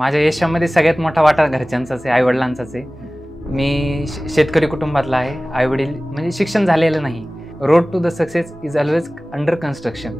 माझ्या यशामध्ये सगळ्यात मोठा वाटा घरच्यांचाच आहे आईवडिलांचाच आहे. मी श- शेतकरी कुटुंबातला आहे. आईवडील म्हणजे शिक्षण झालेलं नाही. Road to the success is always under construction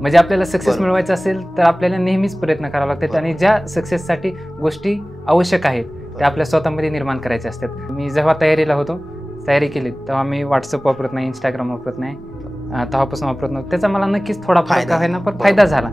म्हणजे आपल्याला सक्सेस. मिळवायचं असेल तर आपल्याला नेहमीच प्रयत्न करावे लागतात. आणि ज्या सक्सेससाठी गोष्टी आवश्यक आहेत त्या आपल्या स्वतःमध्ये निर्माण करायच्या असतात. मी जेव्हा तयारीला होतो तयारी केली तेव्हा मी व्हॉट्सअप वापरत नाही इंस्टाग्राम वापरत नाही तेव्हापासून वापरत नव्हतं. त्याचा मला नक्कीच थोडा फायदा आहे ना पण. फायदा झाला.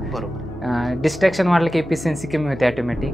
डिस्ट्रॅक्शन वाढलं की एफिशियन्सी कमी होते ऑटोमॅटिक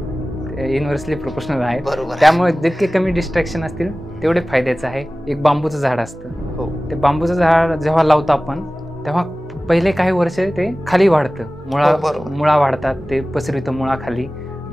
युनिव्हर्सली प्रोपोर्शनल आहे. त्यामुळे जितके कमी डिस्ट्रॅक्शन असतील तेवढे फायद्याचं आहे एक बांबूचं झाड असतं हो. ते बांबूचं झाड जेव्हा लावतो आपण तेव्हा पहिले काही वर्ष ते खाली वाढतं मुळा हो. मुळा वाढतात ते पसरवितं मुळा खाली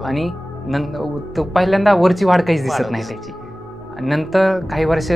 आणि नं- तो पहिल्यांदा वरची वाढ काहीच दिसत नाही. त्याची नंतर काही वर्ष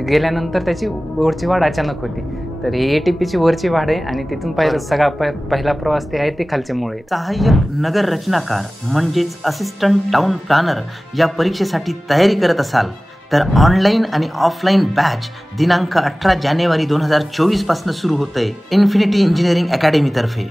गेल्यानंतर त्याची वरची वाढ अचानक होते तर ही एटीपीची वरची वाढ आहे आणि तिथून पहिला. सगळा पहिला प्रवास ते आहे ते खालचे मुळे सहाय्यक नगर रचनाकार म्हणजेच असिस्टंट टाउन प्लॅनर या परीक्षेसाठी तयारी करत असाल तर ऑनलाईन आणि ऑफलाईन बॅच दिनांक अठरा जानेवारी दोन हजार चोवीसपासून सुरू होतं आहे इन्फिनिटी इंजिनिअरिंग अकॅडमीतर्फे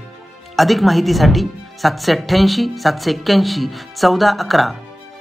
अधिक माहितीसाठी सातशे अठ्ठ्याऐंशी सातशे एक्क्याऐंशी चौदा अकरा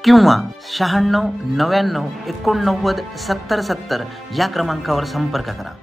किंवा शहाण्णव नव्याण्णव एकोणनव्वद सत्तर सत्तर या क्रमांकावर संपर्क करा.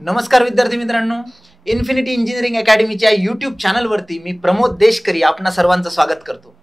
नमस्कार विद्यार्थी मित्रांनो इन्फिनिटी इंजिनिअरिंग अकॅडमीच्या यूट्यूब चॅनलवरती मी प्रमोद देशकरी आपणा सर्वांचं स्वागत करतो.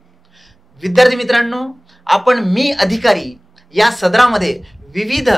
विद्यार्थी मित्रांनो आपण मी अधिकारी या सदरामध्ये विविध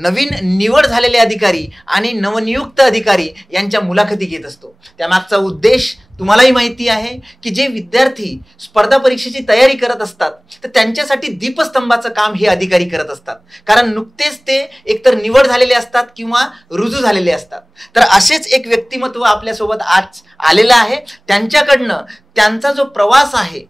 नवीन निवड झालेले अधिकारी आणि नवनियुक्त अधिकारी यांच्या मुलाखती घेत असतो. त्यामागचा उद्देश तुम्हालाही माहिती आहे की जे विद्यार्थी स्पर्धा परीक्षेची तयारी करत असतात तर त्यांच्यासाठी दीपस्तंभाचं काम हे अधिकारी करत असतात. कारण नुकतेच ते एकतर निवड झालेले असतात किंवा रुजू झालेले असतात. तर असेच एक व्यक्तिमत्व आपल्यासोबत आज आलेलं आहे. त्यांच्याकडनं त्यांचा जो प्रवास आहे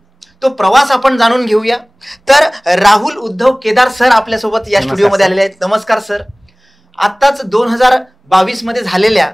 तो प्रवास आपण जाणून घेऊया. तर राहुल उद्धव केदार सर आपल्यासोबत या स्टुडिओमध्ये. आलेले आहेत. नमस्कार सर. आत्ताच दोन हजार बावीसमध्ये झालेल्या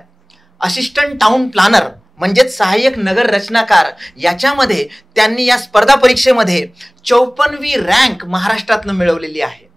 असिस्टंट टाउन प्लॅनर म्हणजेच सहाय्यक नगर रचनाकार याच्यामध्ये त्यांनी या स्पर्धा परीक्षेमध्ये चौपन्नवी रँक महाराष्ट्रातनं मिळवलेली आहे.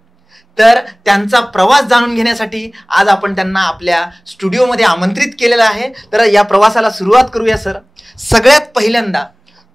तर त्यांचा प्रवास जाणून घेण्यासाठी आज आपण त्यांना आपल्या स्टुडिओमध्ये आमंत्रित केलेलं आहे. तर या प्रवासाला सुरुवात करूया सर. सगळ्यात पहिल्यांदा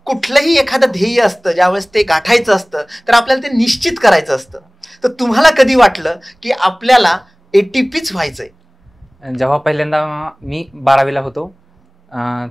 कुठलंही एखादं ध्येय असतं ज्यावेळेस ते गाठायचं असतं तर आपल्याला ते निश्चित करायचं असतं. तर तुम्हाला कधी वाटलं की आपल्याला ए टी पीच व्हायचं आहे जेव्हा पहिल्यांदा मी बारावीला होतो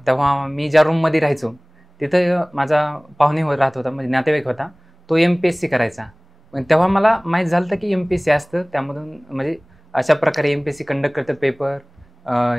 तेव्हा मी ज्या रूममध्ये राहायचो तिथं माझा पाहुणे हो- राहत होता म्हणजे नातेवाईक होता तो एम पी एस सी करायचा. पण तेव्हा मला माहीत झालं होतं की एम पी एस सी असतं त्यामधून म्हणजे अशा प्रकारे M P S C conduct करतं पेपर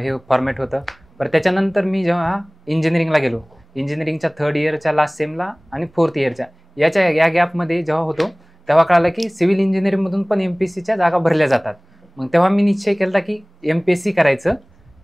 हे फॉर्मॅट होतं. पण त्याच्यानंतर मी जेव्हा इंजिनिअरिंगला गेलो इंजिनिअरिंगच्या थर्ड इयरच्या लास्ट सेमला आणि फोर्थ इयरच्या याच्या या गॅपमध्ये जेव्हा होतो तेव्हा कळालं की सिव्हिल इंजिनिअरिंगमधून पण एम पी एस सीच्या जागा भरल्या जातात. मग तेव्हा मी निश्चय केला की एम पी एस सी करायचं.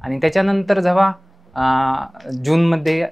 आणि त्याच्यानंतर जेव्हा जूनमध्ये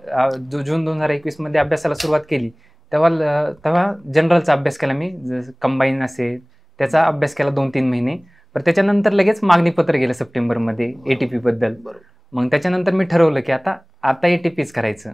जून दोन हजार एकवीसमध्ये अभ्यासाला सुरुवात केली तेव्हा ल- तेव्हा जनरलचा अभ्यास केला मी. कंबाईन असेल त्याचा अभ्यास केला दोन तीन महिने. पण त्याच्यानंतर लगेच मागणीपत्र गेलं सप्टेंबरमध्ये ए टी बद्दल. बरोबर. मग त्याच्यानंतर मी ठरवलं की आता आता ए टी पीच करायचं.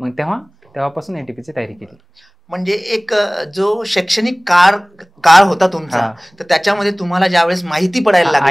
मग तेव्हा तेव्हापासून ए टी पीची तयारी केली म्हणजे एक जो शैक्षणिक काळ काळ होता तुमचा. तर त्याच्यामध्ये तुम्हाला ज्यावेळेस माहिती पडायला लागली.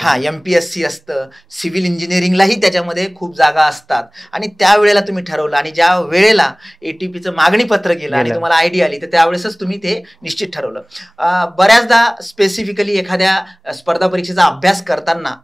हा एम पी एस सी असतं सिव्हिल इंजिनिअरिंगलाही त्याच्यामध्ये खूप जागा असतात आणि त्यावेळेला तुम्ही ठरवलं आणि ज्या वेळेला एटीपीचं मागणी पत्र गेलं आणि. तुम्हाला आयडिया आली तर त्यावेळेसच तुम्ही ते निश्चित ठरवलं बऱ्याचदा स्पेसिफिकली एखाद्या स्पर्धा परीक्षेचा अभ्यास करताना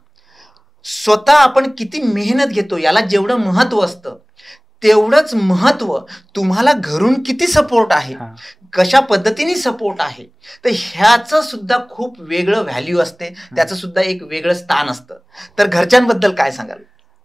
स्वतः आपण किती मेहनत घेतो याला जेवढं महत्त्व असतं तेवढंच महत्त्व तुम्हाला घरून किती सपोर्ट आहे. कशा पद्धतीने सपोर्ट आहे? तर ह्याचं सुद्धा खूप वेगळं व्हॅल्यू असते. त्याचं सुद्धा एक वेगळं स्थान असतं. तर घरच्यांबद्दल काय सांगाल?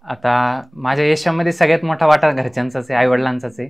आता माझ्या यशामध्ये सगळ्यात मोठा वाटा घरच्यांचाच आहे आईवडिलांचाच आहे.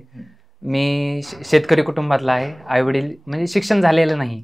मी शेतकरी कुटुंबातला आहे. आईवडील म्हणजे शिक्षण झालेलं नाही.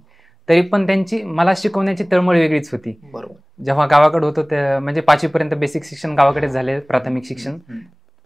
तरी पण त्यांची मला शिकवण्याची तळमळ वेगळीच होती. बरोबर. जेव्हा गावाकडे होतो म्हणजे पाचवीपर्यंत बेसिक शिक्षण गावाकडेच झाले प्राथमिक शिक्षण.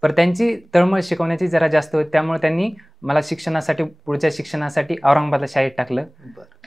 पण त्यांची तळमळ शिकवण्याची जरा जास्त होती त्यामुळे त्यांनी मला शिक्षणासाठी पुढच्या शिक्षणासाठी औरंगाबादला शाळेत टाकलं.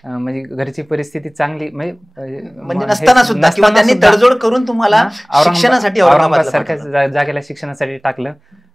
म्हणजे घरची परिस्थिती चांगली म्हणजे म्हणजे नसताना सुद्धा त्यांनी तडजोड करून तुम्हाला शिक्षणासाठी औरंगाबाद सारख्या जागेला शिक्षणासाठी टाकलं.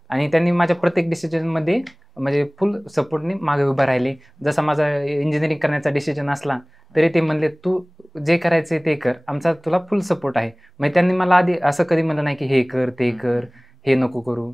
आणि त्यांनी माझ्या प्रत्येक डिसिजनमध्ये म्हणजे फुल सपोर्टने मागे उभं राहिले. जसा माझा इंजिनिअरिंग करण्याचा डिसिजन असला तरी ते म्हणले तू जे करायचंय ते कर. आमचा तुला फुल सपोर्ट आहे. म्हणजे त्यांनी मला आधी असं कधी म्हणलं नाही की हे कर ते कर. हे नको करू.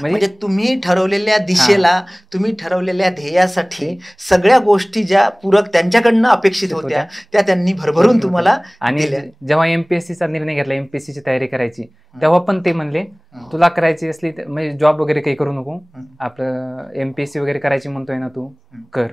म्हणजे म्हणजे तुम्ही ठरवलेल्या दिशेला तुम्ही ठरवलेल्या ध्येयासाठी सगळ्या गोष्टी ज्या पूरक त्यांच्याकडनं अपेक्षित होत्या. त्या त्यांनी भरभरून तुम्हाला आणि. जेव्हा एमपीएससीचा निर्णय घेतला एमपीएससीची तयारी करायची तेव्हा पण ते म्हणले तुला करायची असली तर- म्हणजे जॉब वगैरे काही करू नको. आपलं एमपीएससी वगैरे करायची म्हणतोय ना तू. कर.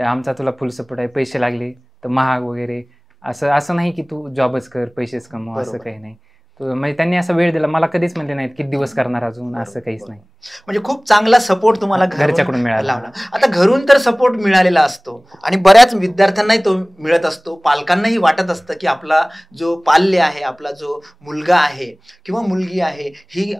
आमचा तुला फुल सपोर्ट आहे. पैसे लागले तर महाग वगैरे. असं असं नाही की तू जॉबच कर पैसेच कमव असं. काही नाही. म्हणजे त्यांनी असा वेळ दिला. मला कधीच म्हणले नाहीत किती दिवस करणार अजून असं काहीच. नाही. म्हणजे खूप चांगला सपोर्ट तुम्हाला घरच्याकडून मिळाला. आता घरून तर सपोर्ट मिळालेला असतो. आणि बऱ्याच विद्यार्थ्यांनाही तो मिळत असतो. पालकांनाही वाटत असतं की आपला जो पाल्य आहे आपला जो मुलगा आहे किंवा मुलगी आहे ही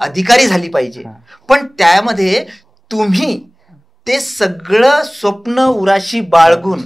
अधिकारी झाली पाहिजे. पण त्यामध्ये तुम्ही ते सगळं स्वप्न उराशी बाळगून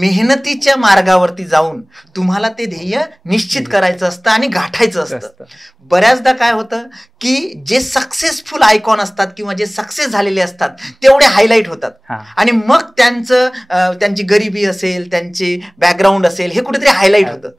मेहनतीच्या मार्गावरती जाऊन तुम्हाला ते ध्येय निश्चित करायचं असतं आणि गाठायचं असतं. बऱ्याचदा काय होतं की जे सक्सेसफुल आयकॉन असतात किंवा जे सक्सेस झालेले असतात तेवढे हायलाईट होतात. आणि मग त्यांचं त्यांची गरिबी असेल त्यांचे बॅकग्राऊंड असेल हे कुठेतरी हायलाईट होतं.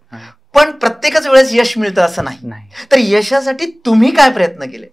पण प्रत्येकच वेळेस यश मिळतं असं नाही. नाही. तर यशासाठी तुम्ही काय प्रयत्न केले?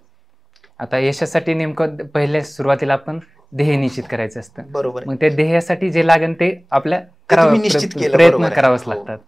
आता यशासाठी नेमकं पहिले सुरुवातीला आपण ध्येय निश्चित करायचं असतं बरोबर. मग त्या ध्येयासाठी जे लागेल ते आपल्या प्रयत्न. करावंच हो. लागतात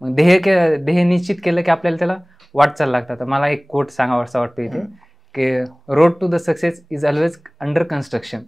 मग ध्येय के- ध्येय निश्चित केलं की आपल्याला त्याला वाटचाल लागतात मला एक कोट सांगावा असं वाटतं इथे. की road to the success is always under construction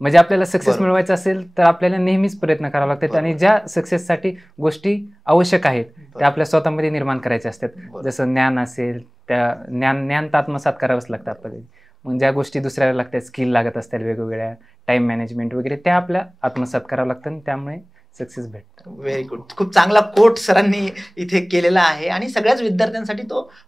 म्हणजे आपल्याला सक्सेस. मिळवायचं असेल तर आपल्याला नेहमीच प्रयत्न करावे लागतात आणि. ज्या सक्सेससाठी गोष्टी आवश्यक आहेत. त्या आपल्या स्वतःमध्ये निर्माण करायच्या असतात. जसं ज्ञान असेल त्या ज्ञान ज्ञान तर आत्मसात करावंच लागतं आपल्याला मग ज्या गोष्टी दुसऱ्याला लागतात स्किल लागत असतात वेगवेगळ्या टाइम मॅनेजमेंट वगैरे त्या आपल्या आत्मसात करावं लागतं त्यामुळे सक्सेस भेटतं. व्हेरी गुड खूप चांगला कोट सरांनी इथे केलेला आहे आणि सगळ्याच विद्यार्थ्यांसाठी तो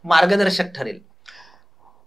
मार्गदर्शक ठरेल.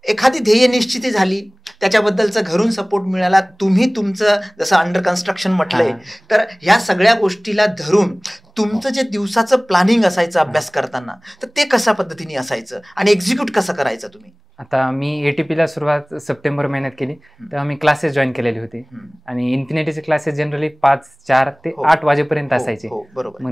एखादी ध्येय निश्चिती झाली त्याच्याबद्दलचा घरून सपोर्ट मिळाला तुम्ही तुमचं जसं अंडर कन्स्ट्रक्शन म्हटलंय. तर ह्या सगळ्या गोष्टीला धरून तुमचं जे दिवसाचं प्लॅनिंग असायचं अभ्यास करताना तर ते कशा पद्धतीने असायचं आणि एक्झिक्यूट कसं करायचं तुम्ही? आता मी एटीपीला सुरुवात सप्टेंबर महिन्यात केली. तेव्हा मी क्लासेस जॉईन केलेली होती. आणि इन्फिनिटीचे क्लासेस जनरली पाच चार ते हो. आठ वाजेपर्यंत हो, असायचे. हो, बरोबर. मग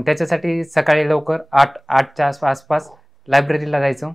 त्याच्यासाठी सकाळी लवकर आठ आठच्या आस- आसपास लायब्ररीला जायचो.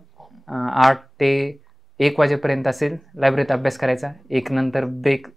आठ ते एक वाजेपर्यंत असेल लायब्ररीत अभ्यास करायचा. एक नंतर ब्रेक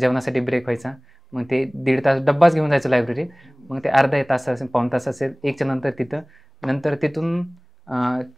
जेवणासाठी ब्रेक व्हायचा. मग ते दीड तास डब्बाच घेऊन जायचो लायब्ररीत मग ते अर्धा एक तास असेल पाऊण तास असेल एकच्या नंतर तिथं. नंतर तिथून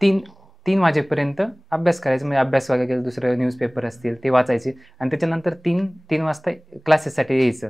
तीन तीन वाजेपर्यंत अभ्यास करायचा. म्हणजे अभ्यास वगैरे दुसरं न्यूजपेपर असतील ते वाचायचे. आणि त्याच्यानंतर तीन तीन वाजता क्लासेससाठी यायचं.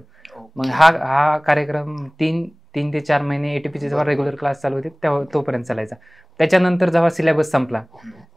मग हा हा कार्यक्रम तीन तीन ते चार महिने एटीपीचे जेव्हा रेग्युलर क्लास चालू होते तेव्हा तोपर्यंत चालायचा. त्याच्यानंतर जेव्हा सिलेबस संपला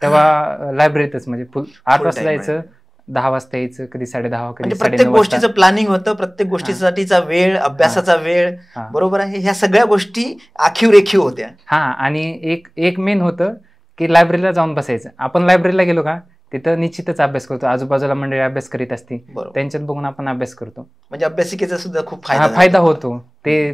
तेव्हा लायब्ररीतच म्हणजे फुल आठ वाजता जायचं दहा वाजता यायचं कधी साडे दहा कधी म्हणजे प्रत्येक गोष्टीचं प्लॅनिंग होतं प्रत्येक गोष्टीसाठीचा वेळ अभ्यासाचा वेळ. बरोबर आहे? ह्या सगळ्या गोष्टी आखीव रेखीव होत्या. हा आणि एक एक मेन होतं की लायब्ररीला जाऊन बसायचं. आपण लायब्ररीला गेलो का तिथं निश्चितच अभ्यास करतो. आजूबाजूला मंडळी अभ्यास करीत असते त्यांच्यात बघून आपण अभ्यास करतो. म्हणजे अभ्यासिकेचा सुद्धा खूप फायदा. होतो. ते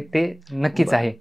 ते नक्कीच. आहे.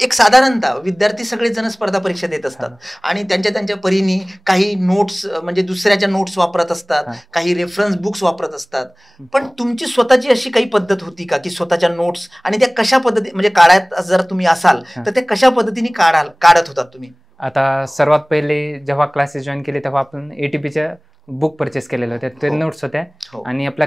एक साधारणतः विद्यार्थी सगळे जण स्पर्धा परीक्षा देत असतात. आणि त्यांच्या त्यांच्या परीने काही नोट्स म्हणजे दुसऱ्याच्या नोट्स वापरत असतात. काही रेफरन्स बुक्स वापरत असतात. पण तुमची स्वतःची अशी काही पद्धत होती का की स्वतःच्या नोट्स आणि त्या कशा पद्धती म्हणजे काढात जर तुम्ही असाल. तर त्या कशा पद्धतीने काढाल काढत होतात तुम्ही? आता सर्वात पहिले जेव्हा क्लासेस जॉईन केले तेव्हा आपण एटीपीच्या बुक परचेस केलेल्या होत्या. ते हो. नोट्स होत्या हो. आणि आपल्या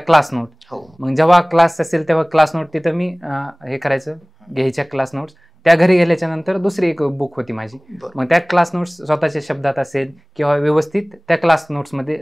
क्लास नोट हो. मग जेव्हा क्लास असेल तेव्हा क्लास नोट तिथं मी हे करायचं घ्यायच्या क्लास नोट्स त्या घरी गेल्याच्यानंतर दुसरी एक बुक होती माझी. मग त्या क्लास नोट्स स्वतःच्या शब्दात असेल किंवा व्यवस्थित त्या क्लास नोट्समध्ये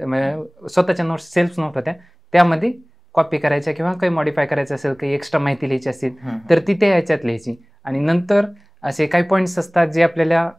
स्वतःच्या नोट्स सेल्फ नोट होत्या. त्यामध्ये कॉपी करायच्या किंवा काही मॉडिफाय करायचं असेल काही एक्स्ट्रा माहिती लिहायची असेल. तर ती त्या ह्याच्यात लिहायची. आणि नंतर असे काही पॉईंट्स असतात जे आपल्याला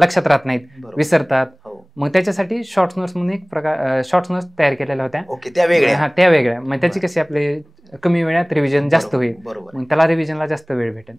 लक्षात राहत नाहीत. विसरतात. हो. मग त्याच्यासाठी शॉर्ट्स नोट्स म्हणून एक प्रकार शॉर्ट्स नोट्स तयार केलेल्या होत्या. ओके त्या वेगळ्या. हा त्या वेगळ्या. मग त्याची कशी आपले कमी वेळात रिव्हिजन जास्त होईल? मग त्याला रिव्हिजनला जास्त वेळ भेटेल.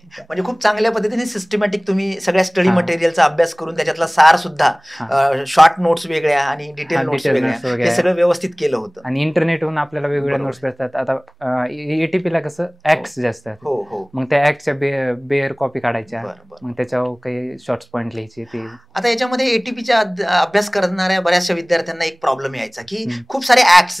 म्हणजे खूप चांगल्या पद्धतीने सिस्टमॅटिक तुम्ही सगळ्या स्टडी हा. मटेरियलचा अभ्यास करून त्याच्यातला सार सुद्धा हा. शॉर्ट नोट्स वेगळ्या आणि डिटेल हा, नोट्स वेगळ्या. हे सगळं व्यवस्थित केलं होतं आणि इंटरनेटवरून आपल्याला वेगवेगळ्या. नोट्स भेटतात आता एटीपीला कसं ऍक्ट्स जास्त आहेत हो हो मग त्या ऍक्टच्या बेअर कॉपी काढायच्या मग त्याच्यावर काही शॉर्ट्स पॉईंट लिहायचे ते आता याच्यामध्ये एटीपीच्या अभ्यास करणाऱ्या बऱ्याचशा विद्यार्थ्यांना एक प्रॉब्लेम यायचा की. खूप सारे ऍक्ट्स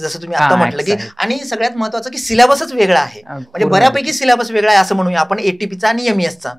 जसं तुम्ही हा, आता म्हटलं की. आणि सगळ्यात महत्वाचं की सिलेबसच वेगळा आहे म्हणजे बऱ्यापैकी सिलेबस वेगळा आहे असं म्हणूया आपण एटीपीचा एटीपीचा आणि एमईएसचा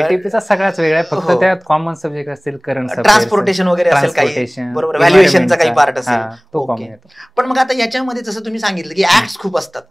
एटीपीचा सगळ्याच वेगळा आहे. फक्त हो. त्यात कॉमन सब्जेक्ट असतील करंट ट्रान्सपोर्टेशन वगैरे असेल काही. बरोबर व्हॅल्युएशनचा काही पार्ट असेल. पण मग आता याच्यामध्ये जसं तुम्ही सांगितलं की ऍक्ट्स खूप असतात.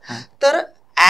तर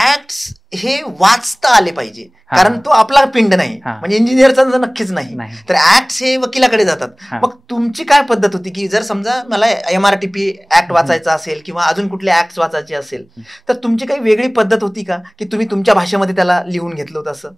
ऍक्ट्स हे वाचता आले पाहिजे. हा. कारण तो आपला पिंड नाही. हा. म्हणजे इंजिनियरचा तर नक्कीच नाही. तर ऍक्ट्स हे वकिलाकडे जातात. हा. मग तुमची काय पद्धत होती की जर समजा मला M R T P act वाचायचा असेल किंवा अजून कुठले ऍक्ट वाचायचे असेल तर तुमची काही वेगळी पद्धत होती का? की तुम्ही तुमच्या भाषेमध्ये त्याला लिहून घेतलं होतं असं?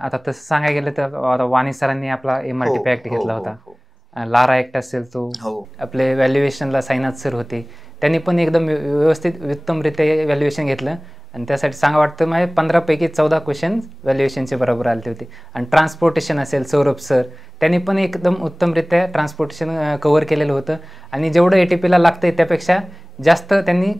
आता तसं सांगायला गेलं तर आता वाणी सरांनी आपला एमआरटी हो, ऍक्ट हो, घेतला हो, होता. हो, लारा ऍक्ट असेल तो. हो. आपले व्हॅल्युएशनला साईनाथ सर होते. त्यांनी पण एकदम व्य- व्यवस्थित उत्तमरित्या व्हॅल्युएशन घेतलं. आणि त्यासाठी सांगा वाटतं माझे पंधरापैकी चौदा क्वेश्चन व्हॅल्युएशनचे बरोबर आले होते. आणि ट्रान्सपोर्टेशन असेल सौरभ सर त्यांनी पण एकदम उत्तमरित्या ट्रान्सपोर्टेशन कवर केलेलं होतं. आणि जेवढं ए टी पीला लागतं त्यापेक्षा जास्त त्यांनी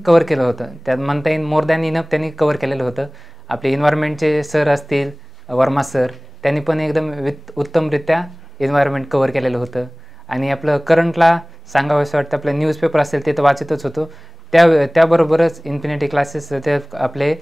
कवर केलं होतं. त्यात म्हणता येईल मोर दॅन इनफ त्यांनी कवर केलेलं होतं. आपले इन्व्हायरमेंटचे सर असतील वर्मा सर त्यांनी पण एकदम वित उत्तमरित्या एन्व्हायरमेंट कवर केलेलं होतं. आणि आपलं करंटला सांगावंसं वाटतं आपलं न्यूजपेपर असेल ते तर वाचतच होतो. त्या त्याबरोबरच इन्फिनिटी क्लासेस ते आपले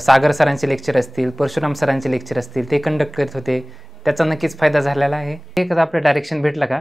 सागर सरांचे लेक्चर असतील परशुराम सरांचे लेक्चर असतील ते कंडक्ट करत होते. त्याचा नक्कीच फायदा झालेला आहे. एकदा आपलं डायरेक्शन भेटलं का.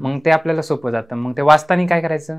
मग ते आपल्याला सोपं जातं. मग ते वाचताना काय करायचं?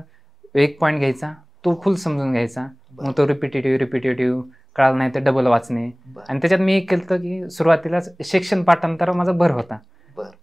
एक पॉईंट घ्यायचा तो फुल समजून घ्यायचा. मग तो रिपिटेटिव्ह रिपिटेटिव्ह कळाला नाही तर डबल वाचणे. आणि त्याच्यात मी एक केलं की सुरुवातीलाच सेक्शन पाठांतर माझा भर होता.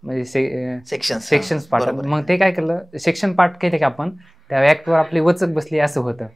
म्हणजे सेक्शन सेक्शन्स पाठ. बरोबर. मग ते काय केलं? सेक्शन पार्ट केले की आपण? त्या ऍक्टवर आपली वचक बसली असं होतं.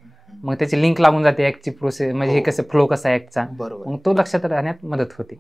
मग त्याची लिंक लागून जाते ऍक्टची प्रोसेस म्हणजे हे हो. कसं फ्लो कसा ऍक्टचा मग तो लक्षात राहण्यात मदत होते.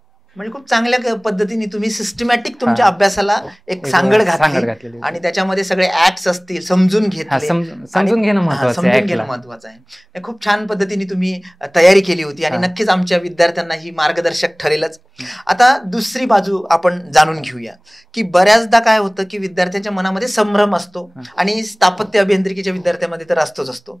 म्हणजे खूप चांगल्या पद्धतीने तुम्ही सिस्टमॅटिक तुमच्या. अभ्यासाला एक सांगड घातली. आणि त्याच्यामध्ये सगळे ऍक्ट्स असतील समजून घेतले समजून घेणं समजून आहे घेणं. महत्वाचं आहे खूप छान पद्धतीने तुम्ही तयारी केली होती आणि. नक्कीच आमच्या विद्यार्थ्यांना ही मार्गदर्शक ठरेलच आता दुसरी बाजू आपण जाणून घेऊया की बऱ्याचदा काय होतं की विद्यार्थ्यांच्या मनामध्ये संभ्रम असतो. आणि स्थापत्य अभियांत्रिकीच्या विद्यार्थ्यामध्ये तर असतोच असतो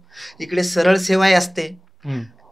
इकडे सरळ सेवाही असते.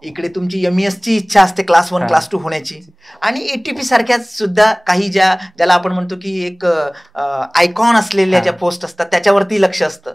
इकडे तुमची एम ची इच्छा असते क्लास वन हा. क्लास टू होण्याची आणि एटीपी सारख्या सुद्धा काही ज्या ज्याला आपण म्हणतो की एक आयकॉन असलेल्या हा. ज्या पोस्ट असतात त्याच्यावरती लक्ष असतं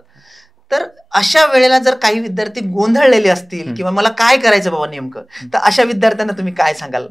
तर अशा वेळेला जर काही विद्यार्थी गोंधळलेले असतील. किंवा मला काय करायचं बाबा नेमकं तर अशा विद्यार्थ्यांना तुम्ही काय सांगाल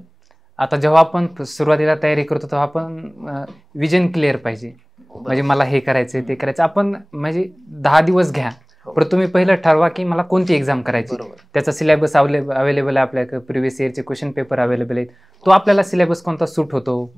आता जेव्हा आपण सुरुवातीला तयारी करतो तेव्हा आपण विजन क्लिअर पाहिजे म्हणजे मला हे करायचं ते करायचं आपण म्हणजे दहा दिवस घ्या हो. पण तुम्ही पहिलं ठरवा की मला कोणती एक्झाम करायची. त्याचा सिलेबस अवेलेबल आहे आपल्याकडे प्रिव्हियस इयरचे क्वेश्चन पेपर अवेलेबल आहेत. तो आपल्याला सिलेबस कोणता सूट होतो?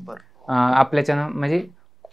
आपल्याच्यानं म्हणजे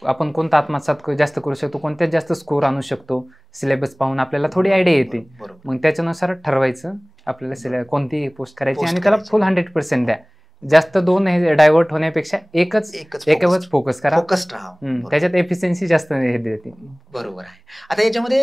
आपण कोणता आत्मसात जास्त करू शकतो? कोणत्यात जास्त स्कोर आणू शकतो? सिलेबस पाहून आपल्याला थोडी आयडिया येते. मग त्याच्यानुसार ठरवायचं आपल्याला कोणती पोस्ट करायची आणि त्याला. फुल हंड्रेड पर्सेंट द्या. जास्त दोन हे डायव्हर्ट होण्यापेक्षा एकच एकच एकावरच फोकस करा फोकस्ड राहा. त्याच्यात एफिशियन्सी जास्त देते बरोबर आहे आता याच्यामध्ये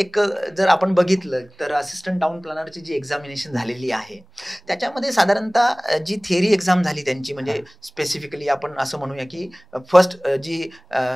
एक जर आपण बघितलं तर असिस्टंट टाउन प्लॅनरची जी एक्झामिनेशन झालेली आहे त्याच्यामध्ये साधारणतः जी थेअरी एक्झाम झाली त्यांची म्हणजे स्पेसिफिकली आपण असं म्हणूया की फर्स्ट जी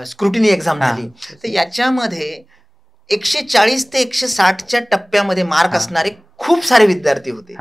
स्क्रुटिनी एक्झाम. झाली तर याच्यामध्ये एकशे चाळीस ते एकशे साठच्या टप्प्यामध्ये मार्क. असणारे खूप सारे विद्यार्थी होते.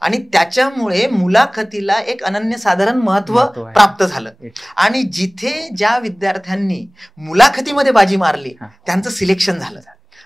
आणि त्याच्यामुळे मुलाखतीला एक अनन्यसाधारण महत्त्व. प्राप्त झालं. आणि जिथे ज्या विद्यार्थ्यांनी मुलाखतीमध्ये बाजी मारली. त्यांचं सिलेक्शन झालं.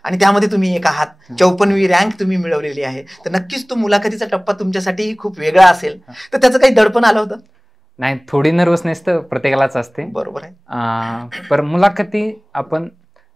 आणि त्यामध्ये तुम्ही एक आहात. चौपन्नवी रँक तुम्ही मिळवलेली आहे. तर नक्कीच तो मुलाखतीचा टप्पा तुमच्यासाठी खूप वेगळा असेल. तर त्याचं काही दडपण आलं होतं? नाही थोडी नर्वसनेस तर प्रत्येकालाच असते. बरोबर आहे. पर मुलाखती आपण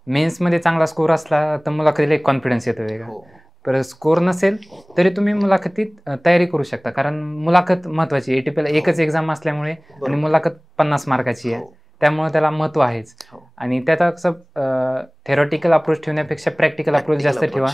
मेन्समध्ये चांगला स्कोर असला तर मुलाखतीला एक कॉन्फिडन्स येतो वेगळा. हो. पर स्कोर नसेल तरी तुम्ही मुलाखतीत तयारी करू शकता कारण मुलाखत महत्वाची एटीपीला एकच एक्झाम असल्यामुळे आणि. मुलाखत पन्नास मार्काची आहे हो, त्यामुळे त्याला महत्त्व आहेच हो. आणि त्याचा कसं थेरॉटिकल अप्रोच ठेवण्यापेक्षा प्रॅक्टिकल अप्रोच जास्त ठेवा.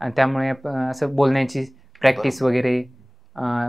आणि त्यामुळे असं बोलण्याची प्रॅक्टिस वगैरे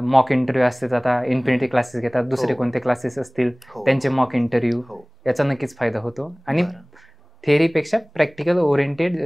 मॉक इंटरव्ह्यू असतात आता इन्फिनिटी क्लासेस घेतात दुसरे हो. कोणते क्लासेस असतील हो. त्यांचे मॉक इंटरव्ह्यू हो. याचा नक्कीच फायदा होतो आणि. थेअरीपेक्षा प्रॅक्टिकल ओरिएंटेड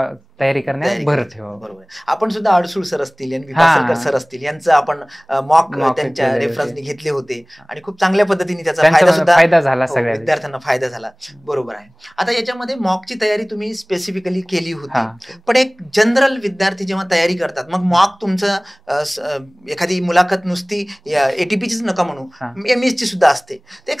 तयारी करण्यात भर. ठेवा बरोबर. आपण सुद्धा अडसूळ सर असतील आणि सर असतील यांचं आपण मॉक त्यांच्या रेफरन्सने. घेतले होते. आणि खूप चांगल्या पद्धतीने त्याचा फायदा सुद्धा फायदा झाला हो, सगळ्या विद्यार्थ्यांना फायदा झाला. बरोबर आहे. आता याच्यामध्ये मॉकची तयारी तुम्ही स्पेसिफिकली केली होती. पण एक जनरल विद्यार्थी जेव्हा तयारी करतात मग मॉक तुमचं एखादी मुलाखत नुसती एटीपीचीच नका म्हणू. हा. एम ची सुद्धा असते. तर एक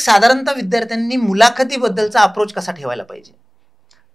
साधारणतः विद्यार्थ्यांनी मुलाखतीबद्दलचा अप्रोच कसा ठेवायला पाहिजे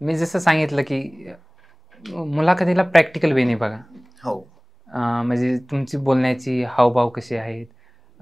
मी जसं सांगितलं की मुलाखतीला प्रॅक्टिकल वेने बघा हो म्हणजे तुमची बोलण्याची हावभाव कसे आहेत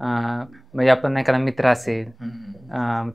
म्हणजे आपण एखादा मित्र असेल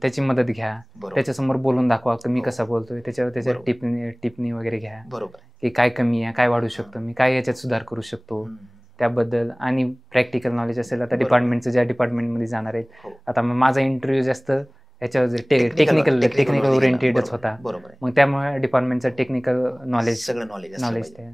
त्याची मदत घ्या त्याच्यासमोर बोलून दाखवा की मी हो. कसा बोलतोय त्याच्यावर त्याच्या. टिपणी टिपणी वगैरे घ्या बरोबर. की काय कमी आहे काय वाढू शकतो मी काय याच्यात सुधार करू शकतो. त्याबद्दल आणि प्रॅक्टिकल नॉलेज असेल आता. डिपार्टमेंटचं ज्या डिपार्टमेंटमध्ये जाणार आहे हो. आता माझा इंटरव्ह्यू जास्त याच्यावर टेक्निकल टेक्निकल ओरिएंटेडच होता बरोबर. मग त्यामुळे डिपार्टमेंटचं टेक्निकल नॉलेज सगळं नॉलेज नॉलेज ते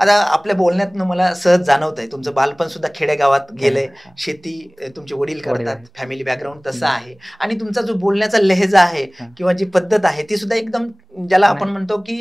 आता आपल्या बोलण्यातनं मला सहज जाणवत आहे तुमचं बालपण सुद्धा खेडेगावात गेलंय हा. शेती तुमचे वडील करतात. फॅमिली बॅकग्राऊंड तसं. आहे आणि तुमचा जो बोलण्याचा लहेजा आहे हा. किंवा जी पद्धत आहे ती सुद्धा एकदम ज्याला आपण. म्हणतो की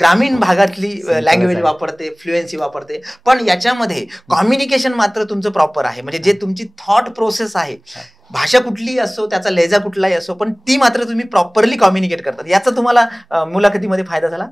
ग्रामीण भागातली Simple लँग्वेज. वापरते फ्लुएन्सी वापरते पण याच्यामध्ये कॉम्युनिकेशन मात्र तुमचं प्रॉपर आहे म्हणजे जे तुमची थॉट प्रोसेस आहे हा. भाषा कुठलीही असो त्याचा लहेजा कुठलाही असो पण ती मात्र तुम्ही प्रॉपरली कम्युनिकेट करतात याचा तुम्हाला मुलाखतीमध्ये फायदा झाला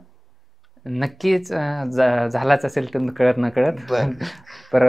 नक्कीच झालाच असेल तर कळत न कळत बरं. पर.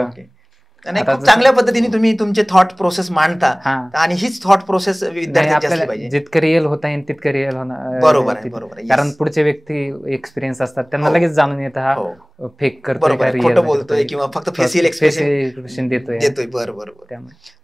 नाही खूप चांगल्या पद्धतीने तुम्ही तुमचे थॉट प्रोसेस मांडता हा आणि हीच थॉट प्रोसेस विद्यार्थ्यांची जितकं रिअल होता येईल तितकं रिअल होणार बरोबर बरोबर. कारण. पुढचे व्यक्ती एक्सपिरियन्स असतात त्यांना हो. लगेच जाणून येतं हा हो, फेक करतोय बरोबर का आहे. रिअल खोटं बोलतोय किंवा फक्त फेसियल एक्सप्रेशन देतोय देतोय बरं बरं बरं. त्यामुळे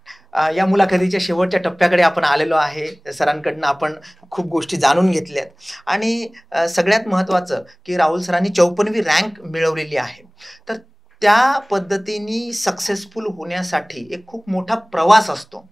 या मुलाखतीच्या शेवटच्या टप्प्याकडे आपण आलेलो आहे. सरांकडनं आपण खूप गोष्टी जाणून घेतल्यात. आणि सगळ्यात महत्वाचं की राहुल सरांनी चौपन्नवी रँक मिळवलेली आहे. तर त्या पद्धतीने सक्सेसफुल होण्यासाठी एक खूप मोठा प्रवास असतो.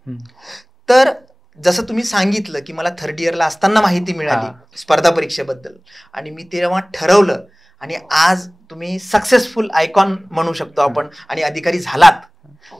तर जसं तुम्ही सांगितलं की मला थर्ड इयरला असताना माहिती मिळाली. स्पर्धा परीक्षेबद्दल. आणि मी तेव्हा ठरवलं आणि आज तुम्ही सक्सेसफुल आयकॉन म्हणू शकतो आपण आणि अधिकारी झालात.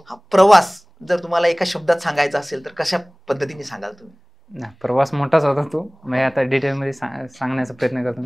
हा प्रवास जर तुम्हाला एका शब्दात सांगायचा असेल तर कशा पद्धतीने सांगाल तुम्ही? नाही, प्रवास मोठाच होता तो. म्हणजे आता डिटेलमध्ये सा- सांगण्याचा प्रयत्न करतो.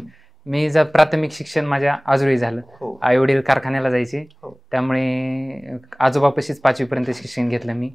मी जर प्राथमिक शिक्षण माझ्या आजोळी झालं. हो. आई वडील कारखान्याला जायचे. हो. त्यामुळे आजोबापाशीच पाचवीपर्यंत शिक्षण घेतलं मी.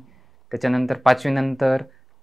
त्याच्यानंतर पाचवी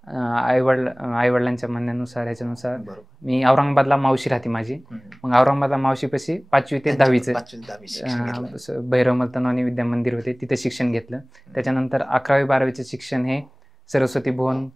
नंतर आई वडील आई वडिलांच्या म्हणण्यानुसार ह्याच्यानुसार मी औरंगाबादला मावशी राहते माझी. मग औरंगाबादला मावशीपाशी पाचवी ते दहावीचं भैरव मल्तनवानी विद्या मंदिर होते तिथे शिक्षण घेतलं. त्याच्यानंतर अकरावी बारावीचे शिक्षण हे Saraswati Bhuvan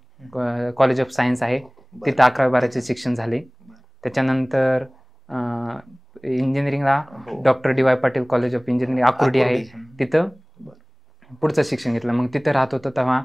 college of science आहे. तिथं अकरावी बारावीचे शिक्षण झाले. त्याच्यानंतर इंजिनिअरिंगला हो. Doctor D Y Patil college of engineering Akurdi आहे. तिथं पुढचं शिक्षण घेतलं. मग तिथं राहत होतं तेव्हा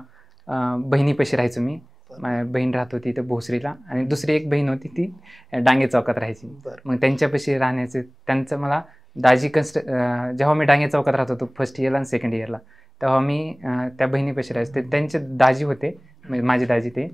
बहिणीपाशी राहायचो मी. माझी बहीण राहत होती इथं भोसरीला आणि दुसरी एक बहीण होती ती डांगे चौकात राहायची. मग त्यांच्यापाशी राहण्याचे त्यांचं मला दाजी कन्स्ट जेव्हा मी डांगे चौकात राहत होतो फर्स्ट इयरला आणि सेकंड इयरला तेव्हा मी त्या बहिणीपाशी राहायचो त्यांचे दाजी होते म्हणजे माझे दाजी ते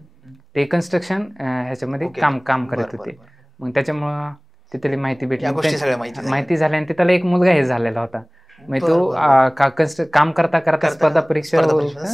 ते कन्स्ट्रक्शन ह्याच्यामध्ये. काम काम करत होते. मग त्याच्यामुळं तिथली माहिती भेटली माहिती झाल्या. माहिती झाल्यानंतर त्याला एक मुलगा हे झालेला होता मग तो काम करता करता स्पर्धा परीक्षा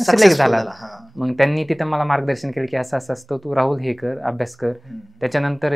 सिलेक्ट झाला. मग त्यांनी तिथं मला मार्गदर्शन केलं की असं असं असतं तू राहुल हे कर अभ्यास कर. त्याच्यानंतर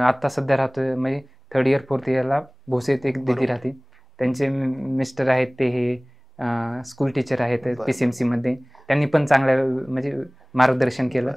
आता सध्या राहतोय म्हणजे थर्ड इयर फोर्थ इयरला भोसेत एक दिदी. राहते त्यांचे मिस्टर आहेत ते हे स्कूल टीचर आहेत बरं. पी सी एम सी मध्ये त्यांनी पण चांगल्या म्हणजे मार्गदर्शन केलं.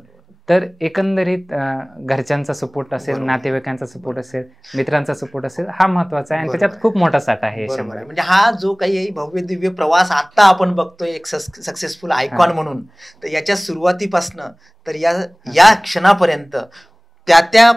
तर एकंदरीत घरच्यांचा सपोर्ट असेल. नातेवाईकांचा सपोर्ट असेल मित्रांचा सपोर्ट असेल हा महत्त्वाचा आहे आणि त्याच्यात खूप मोठा साठा आहे. म्हणजे हा जो काही भव्य दिव्य प्रवास आता आपण बघतोय एक सक्सेसफुल आयकॉन. म्हणून तर याच्या सुरुवातीपासनं तर या या क्षणापर्यंत त्या त्या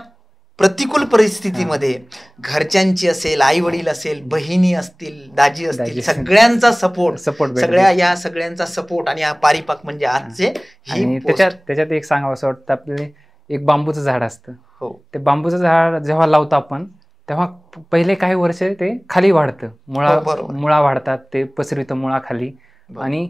प्रतिकूल परिस्थितीमध्ये घरच्यांची असेल आई वडील असेल बहिणी असतील दाजी असतील. सगळ्यांचा सपोर्ट सपोर्ट सगळ्या या सगळ्यांचा सपोर्ट आणि हा पारिपाक म्हणजे आजचे. त्याच्यात त्याच्यात एक सांगावं असं वाटतं आपले एक बांबूचं झाड असतं. हो. ते बांबूचं झाड जेव्हा लावतो आपण तेव्हा पहिले काही वर्ष ते खाली वाढतं. मुळा हो. मुळा वाढतात ते पसरवितं मुळा खाली बरोबर. आणि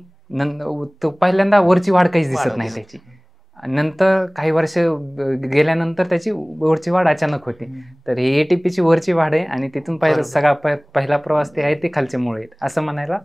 तो पहिल्यांदा वरची वाढ काहीच दिसत नाही त्याची. नंतर काही वर्ष गेल्यानंतर त्याची वरची वाढ अचानक होते तर ही एटीपीची वरची वाढ आहे आणि तिथून पहिला. सगळा पहिला प्रवास ते आहे ते खालचे मुळ आहेत असं म्हणायला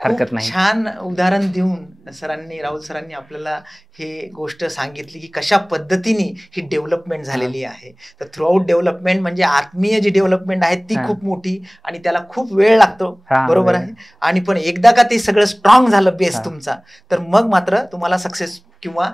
हरकत नाही छान उदाहरण देऊन सरांनी राहुल सरांनी आपल्याला हे गोष्ट सांगितली की कशा पद्धतीने ही डेव्हलपमेंट झालेली आहे तर थ्रू आउट डेव्हलपमेंट म्हणजे आत्मीय जी डेव्हलपमेंट आहे ती. खूप मोठी आणि त्याला खूप वेळ लागतो बरोबर. आहे आणि पण एकदा का ते सगळं स्ट्रॉंग झालं बेस. तुमचा तर मग मात्र तुम्हाला सक्सेस किंवा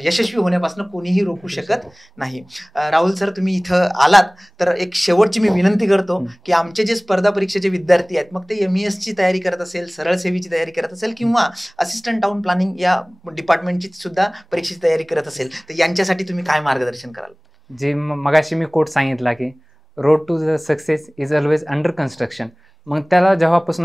यशस्वी होण्यापासून कोणीही रोखू शकत नाही. राहुल सर तुम्ही इथं आलात तर एक शेवटची मी विनंती करतो हं. की आमचे जे स्पर्धा परीक्षेचे विद्यार्थी आहेत मग ते एम ची तयारी करत असेल सरळ सेवेची तयारी करत असेल किंवा असिस्टंट टाउन प्लॅनिंग या डिपार्टमेंटची सुद्धा परीक्षेची तयारी करत असेल तर यांच्यासाठी तुम्ही काय मार्गदर्शन कराल? जे मगाशी मी कोट सांगितला की road to the success is always under construction मग त्याला जेव्हापासून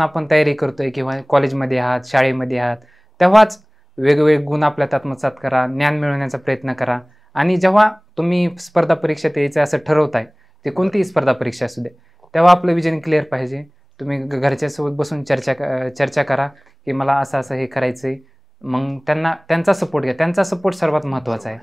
आपण तयारी करतोय किंवा कॉलेजमध्ये आहात शाळेमध्ये आहात तेव्हाच वेगवेगळे गुण आपल्यात आत्मसात करा ज्ञान मिळवण्याचा प्रयत्न करा. आणि जेव्हा तुम्ही स्पर्धा परीक्षेत यायचं असं ठरवताय ते कोणतीही स्पर्धा परीक्षा असू दे तेव्हा आपलं विजन क्लिअर पाहिजे. तुम्ही घरच्यासोबत बसून चर्चा चर्चा करा की मला असं असं हे करायचं आहे मग त्यांना त्यांचा सपोर्ट घ्या. त्यांचा सपोर्ट सर्वात महत्त्वाचा आहे.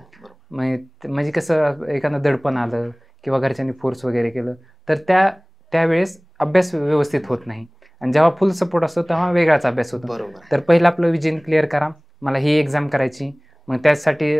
म्हणजे म्हणजे कसं एखादं दडपण आलं किंवा घरच्यांनी फोर्स वगैरे केलं तर त्या त्यावेळेस अभ्यास व्यवस्थित होत नाही. आणि जेव्हा फुल सपोर्ट असतो तेव्हा वेगळाच अभ्यास होतो. बरोबर. तर पहिलं आपलं विजन क्लिअर करा. मला ही एक्झाम करायची. मग त्यासाठी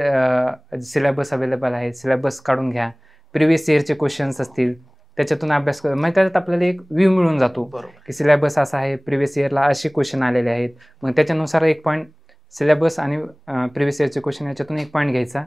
सिलेबस अवेलेबल आहे सिलेबस काढून घ्या. प्रिव्हियस इयरचे क्वेश्चन्स असतील. त्याच्यातून अभ्यास कर म्हणजे त्याच्यात आपल्याला एक व्ह्यू मिळून जातो. बरोबर. की सिलेबस असा आहे. प्रिव्हियस इयरला असे क्वेश्चन आलेले आहेत. मग त्याच्यानुसार एक पॉईंट सिलेबस आणि प्रिव्हियस इयरचे क्वेश्चन याच्यातून एक पॉईंट घ्यायचा.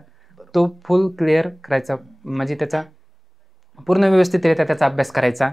तो फुल क्लिअर करायचा. म्हणजे त्याचा पूर्ण व्यवस्थितरित्या त्याचा अभ्यास करायचा.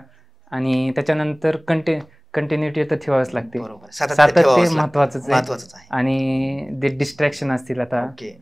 आणि त्याच्यानंतर कंटि कंटिन्युटी तर ठेवावंच लागते सातत्य. महत्वाचंच आहे आहे आणि जे डिस्ट्रॅक्शन असतील आता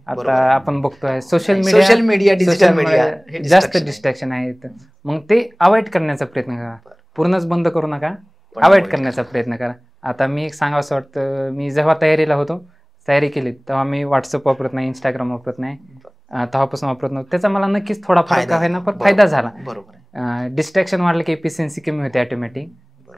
आता. आपण बघतोय social media social media digital media जास्त आहे. डिस्ट्रॅक्शन आहेत मग ते अवॉइड करण्याचा प्रयत्न करा. पूर्णच बंद करू नका अवॉइड करण्याचा प्रयत्न करा आता मी एक सांगावं असं वाटतं मी जेव्हा तयारीला होतो तयारी केली तेव्हा मी व्हॉट्सअप वापरत नाही इंस्टाग्राम वापरत नाही तेव्हापासून वापरत नव्हतं त्याचा मला नक्कीच थोडा फायदा का होईना पण. फायदा झाला बरोबर आहे. डिस्ट्रॅक्शन वाढलं की एफिशियन्सी कमी होते ऑटोमॅटिक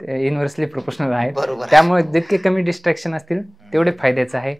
युनिव्हर्सली प्रोफेशनल आहे. त्यामुळे जितके कमी डिस्ट्रॅक्शन असतील तेवढे फायद्याचं आहे.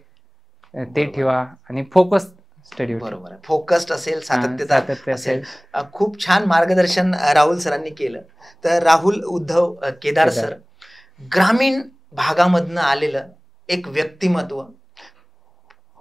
ते. ठेवा आणि फोकस स्टडी बरोबर आहे. फोकस्ड असेल सातत्यता सातत्य असेल. खूप छान मार्गदर्शन राहुल सरांनी केलं. तर राहुल उद्धव केदार. सर ग्रामीण भागामधनं आलेलं एक व्यक्तिमत्व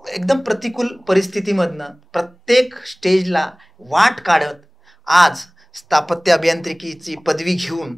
एकदम प्रतिकूल परिस्थितीमधनं प्रत्येक स्टेजला वाट काढत आज स्थापत्य अभियांत्रिकीची पदवी घेऊन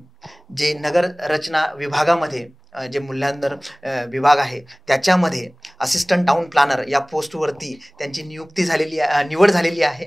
जे नगर रचना विभागामध्ये जे मूल्यांकन अ, विभाग आहे त्याच्यामध्ये असिस्टंट टाउन प्लॅनर या पोस्टवरती त्यांची नियुक्ती झालेली निवड झालेली आहे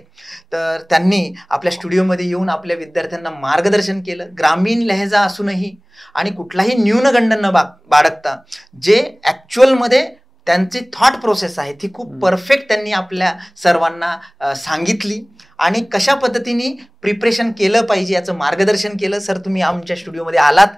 तर त्यांनी आपल्या स्टुडिओमध्ये येऊन आपल्या विद्यार्थ्यांना मार्गदर्शन केलं ग्रामीण लहेजा असूनही आणि कुठलाही न्यूनगंड न बा बाळगता जे ॲक्च्युअलमध्ये त्यांची थॉट प्रोसेस आहे ती खूप. परफेक्ट त्यांनी आपल्या सर्वांना सांगितली आणि कशा पद्धतीने प्रिपरेशन केलं पाहिजे याचं मार्गदर्शन केलं? सर तुम्ही आमच्या स्टुडिओमध्ये आलात.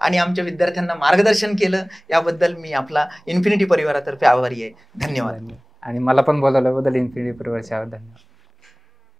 आणि आमच्या विद्यार्थ्यांना मार्गदर्शन केलं. याबद्दल मी आपला इन्फिनिटी परिवारातर्फे आभारी आहे. धन्यवाद. आणि मला पण बोलवल्याबद्दल इन्फिनिटी परिवारचे धन्यवाद.